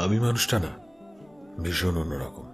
আমি মানুষটা না, ভীষণ অন্যরকম।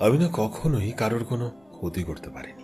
আমি না কখনোই কারোর কোনো ক্ষতি করতে পারিনি।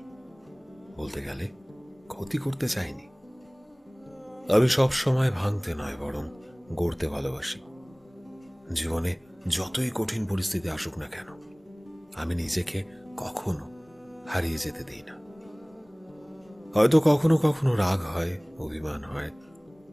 বলতে গেলে, ক্ষতি করতে চাইনি। আমি সব সময় ভাঙতে নয়, বরং গড়তে ভালোবাসি। জীবনে যতই কঠিন পরিস্থিতি আসুক না কেন, আমি নিজেকে কখনো হারিয়ে যেতে দিই না। হয়তো কখনো কখনো রাগ হয়, অভিমান হয়,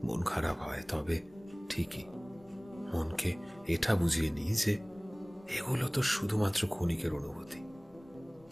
মন খারাপ হয়, তবে ঠিকই। মনকে এটা বুঝিয়ে নিই যে এগুলো তো শুধুমাত্র ক্ষণিকের অনুভূতি।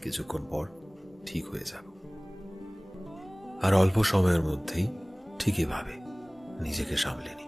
কিছুক্ষণ পর ঠিক হয়ে যাব। আর অল্প সময়ের মধ্যেই ঠিকই ভাবে নিজেকে সামলে নি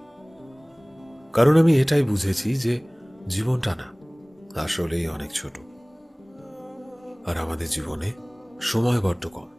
কারণ আমি এটাই বুঝেছি যে জীবনটা না, আসলেই অনেক ছোট। আর আমাদের জীবনে সময় বড্ড কম।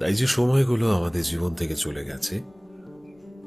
তাই যে সময়গুলো আমাদের জীবন থেকে চলে গেছে,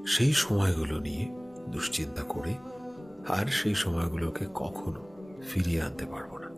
সেই সময়গুলো নিয়ে দুশ্চিন্তা করে আর সেই সময়গুলোকে কখনো ফিরিয়ে আনতে পারব না।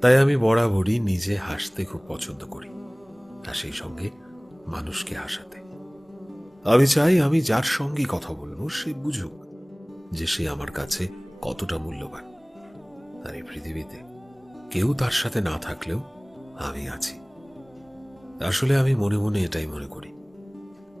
তাই আমি বরাবরই নিজে হাসতে খুব পছন্দ করি আর সেই সঙ্গে মানুষকে হাসাতে। আমি চাই আমি যার সঙ্গেই কথা বলব সে বুঝুক যে সে আমার কাছে কতটা মূল্যবান। আর এই পৃথিবীতে কেউ তার সাথে না থাকলেও আমি আছি। আসলে আমি মনে মনে এটাই মনে করি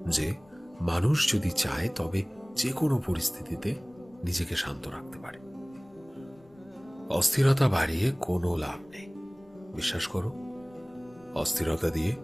যে মানুষ যদি চায় তবে যে কোনো পরিস্থিতিতে নিজেকে শান্ত রাখতে পারে। অস্থিরতা বাড়িয়ে কোনো লাভ নেই। বিশ্বাস করো, অস্থিরতা দিয়ে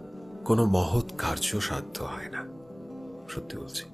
কোনো মহৎ কার্য সাধ্য হয় না। সত্যি বলছি।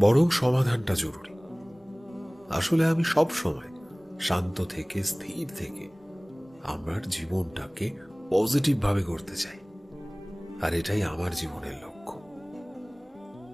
বরং সমাধানটা জরুরি। আসলে আমি সব সময় শান্ত থেকে, স্থির থেকে আমার জীবনটাকে পজিটিভ ভাবে করতে চাই। আর এটাই আমার জীবনের লক্ষ্য।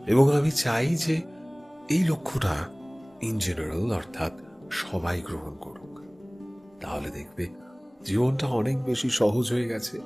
এবং আমি চাই যে এই লক্ষ্যটা ইন জেনারেল অর্থাৎ সবাই গ্রহণ করুক। তাহলে দেখবে জীবনটা অনেক বেশি সহজ হয়ে গেছে।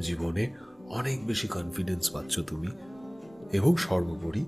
জীবনে অনেক বেশি কনফিডেন্স পাচ্ছ তুমি। এবং সর্বোপরি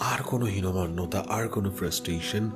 আর কোনো হীনমান্যতা, আর কোনো ফ্রাস্ট্রেশন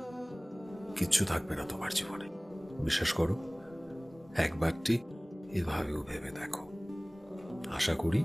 কিচ্ছু থাকবে না তোমার জীবনে। বিশ্বাস করো, একবারটি এভাবেও ভেবে দেখো। আশা করি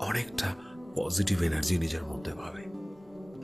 অনেকটা পজিটিভ এনার্জি নিজের মধ্যে পাবে।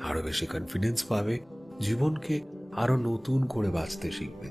আরও বেশি কনফিডেন্স পাবে, জীবনকে আরও নতুন করে বাঁচতে শিখবে।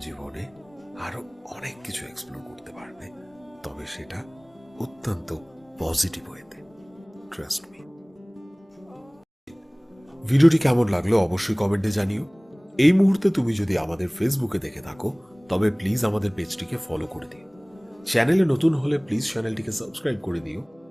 জীবনে আরও অনেক কিছু এক্সপ্লোর করতে পারবে, তবে সেটা অত্যন্ত পজিটিভ ওয়েতে ট্রাস্ট মি ভিডিওটি কেমন লাগল অবশ্যই কমেন্টে জানিও। এই মুহূর্তে তুমি যদি আমাদের ফেসবুকে দেখে থাকো, তবে প্লিজ আমাদের পেজটিকে ফলো করে দিও। চ্যানেলে নতুন হলে প্লিজ চ্যানেলটিকে সাবস্ক্রাইব করে দিও।